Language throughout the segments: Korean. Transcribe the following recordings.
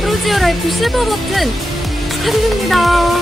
푸르지오 라이프 실버 버튼 축하드립니다.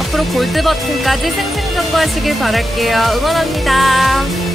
앞으로 골드 버튼까지 승승장구하시길 바랄게요. 응원합니다.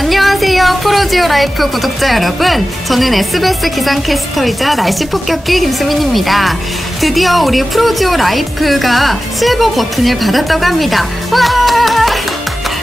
안녕하세요. 푸르지오 라이프 구독자 여러분. 저는 SBS 기상캐스터이자 날씨 폭격기 김수민입니다. 드디어 우리 푸르지오 라이프가 실버 버튼을 받았다고 합니다. 와!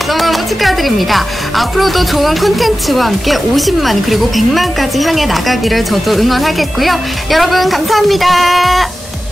너무너무 축하드립니다. 앞으로도 좋은 콘텐츠와 함께 50만 그리고 100만까지 향해 나가기를 저도 응원하겠고요. 여러분 감사합니다.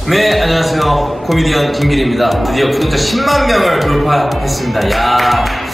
네, 안녕하세요. 코미디언 김길입니다. 드디어 구독자 10만 명을 돌파했습니다. 야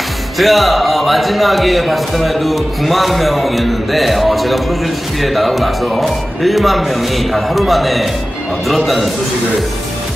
제가 어, 마지막에 봤을 때만 해도 9만 명이었는데 어, 제가 푸르지오 TV에 나가고 나서 1만 명이 단 하루 만에 어, 늘었다는 소식을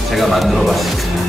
제가 만들어 봤습니다.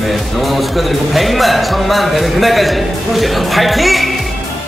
네, 너무너무 축하드리고 100만, 1000만 되는 그날까지 푸르지오 화이팅! 네,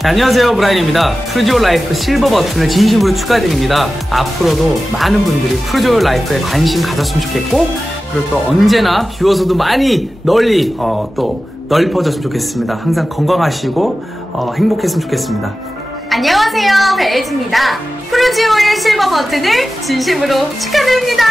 안녕하세요 브라인입니다 푸르지오 라이프 실버 버튼을 진심으로 축하드립니다 앞으로도 많은 분들이 푸르지오 라이프에 관심 가졌으면 좋겠고 그리고 또 언제나 뷰어서도 많이 널리 어, 또 넓어졌으면 좋겠습니다 항상 건강하시고 어, 행복했으면 좋겠습니다 안녕하세요. 벨즈입니다. 푸르지오의 실버 버튼을 진심으로 축하드립니다.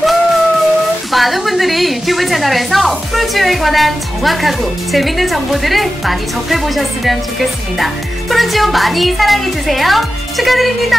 우! 많은 분들이 유튜브 채널에서 푸르지오에 관한 정확하고 재밌는 정보들을 많이 접해보셨으면 좋겠습니다. 푸르지오 많이 사랑해주세요. 축하드립니다.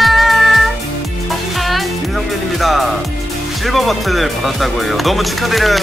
김성민입니다. 실버 버튼을 받았다고 해요. 너무 축하드려요.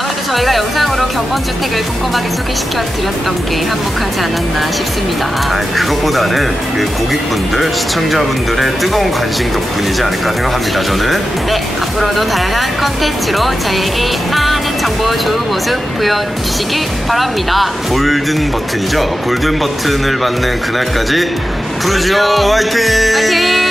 아무래도 저희가 영상으로 견본주택을 꼼꼼하게 소개시켜 드렸던 게 한몫하지 않았나 싶습니다. 아, 그것보다는 그 고객분들, 시청자분들의 뜨거운 관심 덕분이지 않을까 생각합니다. 저는 네, 앞으로도 다양한 컨텐츠로 저희에게 많은 정보 좋은 모습 보여주시길 바랍니다. 골든 버튼이죠. 골든 버튼을 받는 그날까지 푸르지오 화이팅! 화이팅!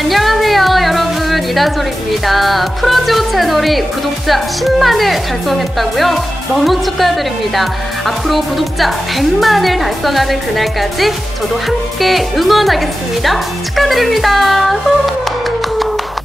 안녕하세요 여러분 이다솔입니다 푸르지오 채널이 구독자 10만을 달성했다고요? 너무 축하드립니다 앞으로 구독자 100만을 달성하는 그날까지 저도 함께 응원하겠습니다 축하드립니다 후!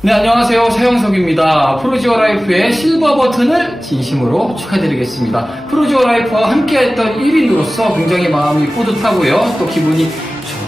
네, 안녕하세요. 서영석입니다. 푸르지오 라이프의 실버 버튼을 진심으로 축하드리겠습니다. 푸르지오 라이프와 함께했던 1인으로서 굉장히 마음이 뿌듯하고요. 또 기분이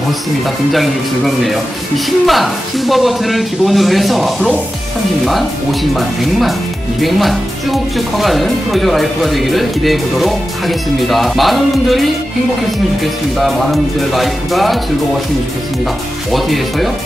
좋습니다. 굉장히 즐겁네요. 이 10만 실버 버튼을 기본으로 해서 앞으로 30만, 50만, 100만, 200만 쭉쭉 커가는 푸르지오 라이프가 되기를 기대해 보도록 하겠습니다. 많은 분들이 행복했으면 좋겠습니다. 많은 분들의 라이프가 즐거웠으면 좋겠습니다. 어디에서요?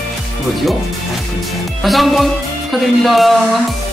푸르지오 라이프에서요. 다시 한번 축하드립니다.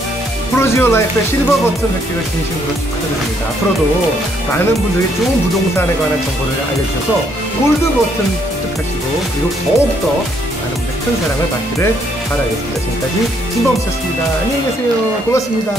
푸르지오 라이프의 실버 버튼 획득을 진심으로 축하드립니다. 앞으로도 많은 분들이 좋은 부동산에 관한 정보를 알려주셔서 골드 버튼 획득하시고 그리고 더욱더 많은 분들 큰 사랑을 받기를 바라겠습니다. 지금까지 김범수였습니다. 안녕히 계세요. 고맙습니다.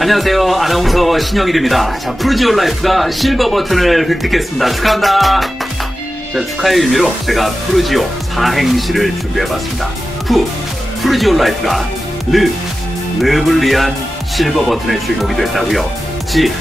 안녕하세요. 아나운서 신영일입니다. 자, 푸르지오 라이프가 실버 버튼을 획득했습니다. 축하합니다. 자, 축하의 의미로 제가 푸르지오 사행시를 준비해봤습니다. 푸, 푸르지오 라이프가 르, 르을 위한 실버 버튼의 주인공이 됐다고요. 지,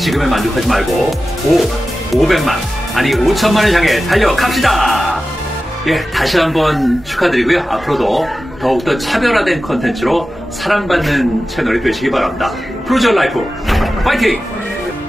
지금에 만족하지 말고 오, 500만, 아니 5천만을 향해 달려갑시다. 예, 다시 한번 축하드리고요. 앞으로도 더욱더 차별화된 컨텐츠로 사랑받는 채널이 되시기 바랍니다. 푸르지오 라이프, 파이팅!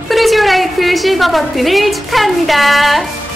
푸르지오 라이프 실버 버튼을 축하합니다.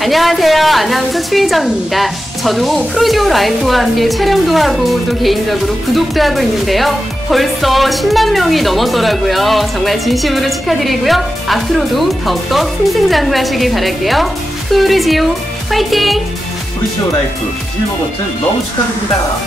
안녕하세요. 아나운서 추희정입니다. 저도 푸르지오 라이프와 함께 촬영도 하고 또 개인적으로 구독도 하고 있는데요. 벌써 10만 명이 넘었더라고요. 정말 진심으로 축하드리고요. 앞으로도 더욱더 승승장구하시길 바랄게요. 푸르지오 화이팅! 푸르지오 라이프 실버 버튼 너무 축하드립니다.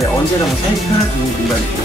네, 언제나 뭐 살기 편한 좋은 공간이고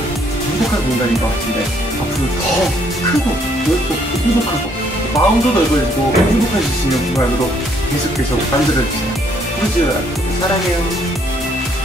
행복한 공간인 것 같은데 앞으로 더 크고 넓고 행복하고 마음도 넓어지고 행복해질 수 있는 공간으로 계속 계속 만들어주세요. 푸르지오 라이프 사랑해요.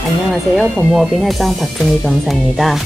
안녕하세요. 법무법인 회장 박준희 변호사입니다.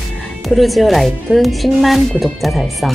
푸르지오 라이프 10만 구독자 달성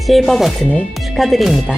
실버 버튼을 축하드립니다.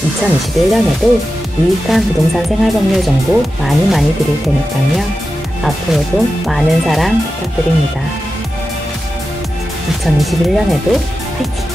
2021년에도 유익한 부동산 생활법률 정보 많이 많이 드릴 테니까요. 앞으로도 많은 사랑 부탁드립니다. 2021년에도 화이팅!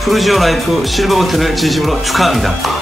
푸르지오 라이프 실버 버튼을 진심으로 축하합니다.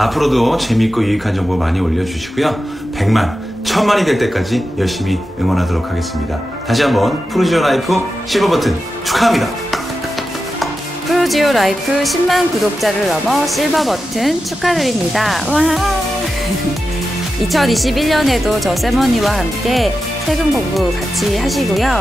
앞으로도 재밌고 유익한 정보 많이 올려주시고요. 100만, 1000만이 될 때까지 열심히 응원하도록 하겠습니다. 다시 한번 푸르지오 라이프 실버 버튼 축하합니다. 푸르지오 라이프 10만 구독자를 넘어 실버 버튼 축하드립니다. 와! 2021년에도 저 세머니와 함께 세금 공부 같이 하시고요.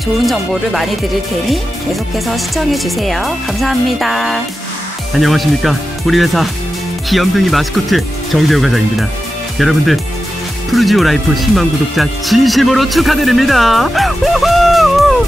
좋은 정보를 많이 드릴 테니 계속해서 시청해 주세요. 감사합니다. 안녕하십니까. 우리 회사 귀염둥이 마스코트 정대호 과장입니다. 여러분들 푸르지오 라이프 10만 구독자 진심으로 축하드립니다. 우후!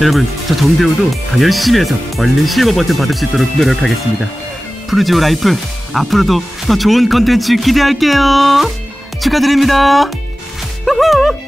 여러분 저 정대호도 더 열심히 해서 얼른 실버 버튼 받을 수 있도록 노력하겠습니다. 푸르지오 라이프 앞으로도 더 좋은 컨텐츠 기대할게요. 축하드립니다. 우후!